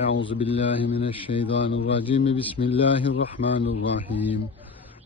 Euzu billahi mineşşeytanirracim. Bismillahirrahmanirrahim.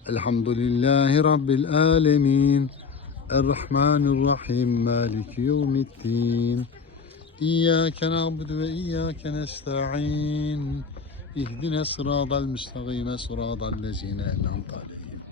Elhamdülillahi rabbil alamin. Errahmanirrahim. Maliki yevmiddin. İyyake na'budu ve iyyake nestaîn. İhdine sıratal müstakime sıratal lezine en'amte aleyhim.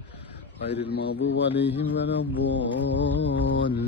Gayril mağdubi aleyhim ve neddallin.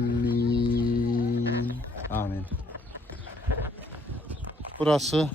Amin. Burası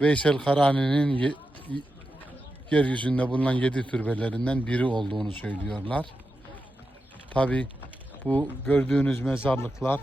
Veysel Karani'nin yeryüzünde bulunan yedi türbelerinden biri olduğunu söylüyorlar. Tabi bu gördüğünüz mezarlıklar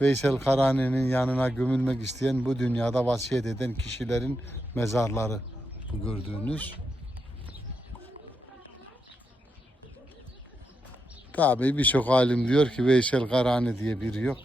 Veysel Karani'nin yanına gömülmek isteyen bu dünyada vasiyet eden kişilerin mezarları bu gördüğünüz. Tabi birçok alim diyor ki Veysel Karani diye biri yok.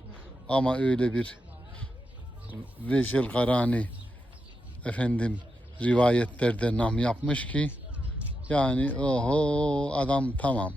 Ama öyle bir Veysel Karani efendim rivayetlerde nam yapmış ki yani oho adam tamam.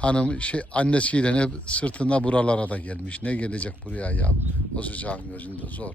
Hanım şey annesiyle ne sırtında buralara da gelmiş. Ne gelecek buraya ya? O sıcağın gözünde zor.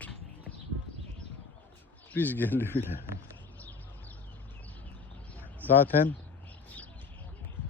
Biz geldi bile. Zaten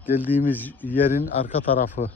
geldiğimiz yerin arka tarafı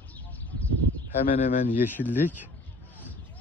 hemen hemen yeşillik.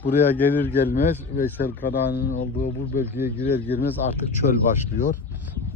Buraya gelir gelmez Veysel Karani'nin olduğu bu bölgeye girer girmez artık çöl başlıyor.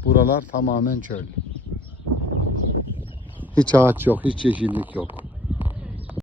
Buralar tamamen çöl. Hiç ağaç yok, hiç yeşillik yok.